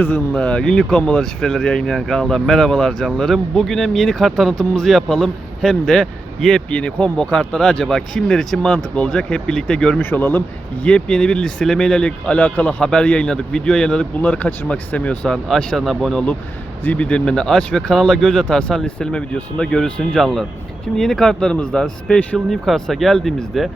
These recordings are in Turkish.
Hızınla günlük komboları şifreleri yayınlayan kanaldan merhabalar canlarım. Bugün hem yeni kart tanıtımımızı yapalım hem de yepyeni combo kartları acaba kimler için mantıklı olacak hep birlikte görmüş olalım. Yepyeni bir listeleme ile alakalı haber yayınladık, video yayınladık. Bunları kaçırmak istemiyorsan aşağıdan abone olup zil bildirimlerini aç ve kanala göz atarsan listeleme videosunda görürsün canlarım. Şimdi yeni kartlarımızdan Special New Cards'a geldiğimizde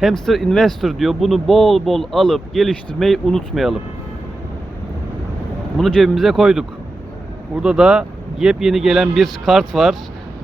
Hamster Investor diyor. Bunu bol bol alıp geliştirmeyi unutmayalım. Bunu cebimize koyduk. Burada da yepyeni gelen bir kart var.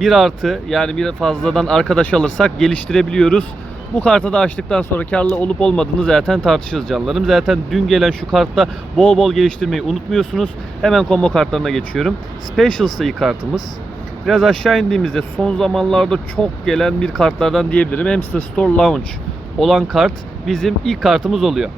Bir artı yani bir fazladan arkadaş alırsak geliştirebiliyoruz. Bu kartı da açtıktan sonra karlı olup olmadığını zaten tartışırız canlarım. Zaten dün gelen şu kartta bol bol geliştirmeyi unutmuyorsunuz. Hemen combo kartlarına geçiyorum. Specials da ilk kartımız. Biraz aşağı indiğimizde son zamanlarda çok gelen bir kartlardan diyebilirim. Hamster Store Lounge olan kart bizim ilk kartımız oluyor.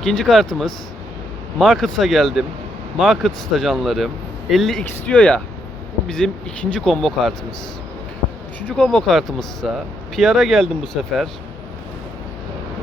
İkinci kartımız Markets'a geldim. Markets'ta canlarım. 50x diyor ya. Bu bizim ikinci combo kartımız. Üçüncü combo kartımızsa PR'a geldim bu sefer.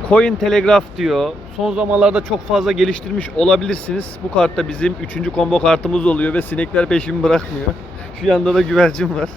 Coin Telegraph diyor. Son zamanlarda çok fazla geliştirmiş olabilirsiniz. Bu kart da bizim üçüncü combo kartımız oluyor ve sinekler peşimi bırakmıyor. Şu yanda da güvercin var.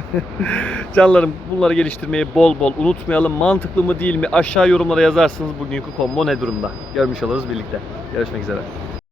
Canlarım bunları geliştirmeyi bol bol unutmayalım. Mantıklı mı değil mi aşağı yorumlara yazarsınız bugünkü combo ne durumda. Görmüş oluruz birlikte. Görüşmek üzere.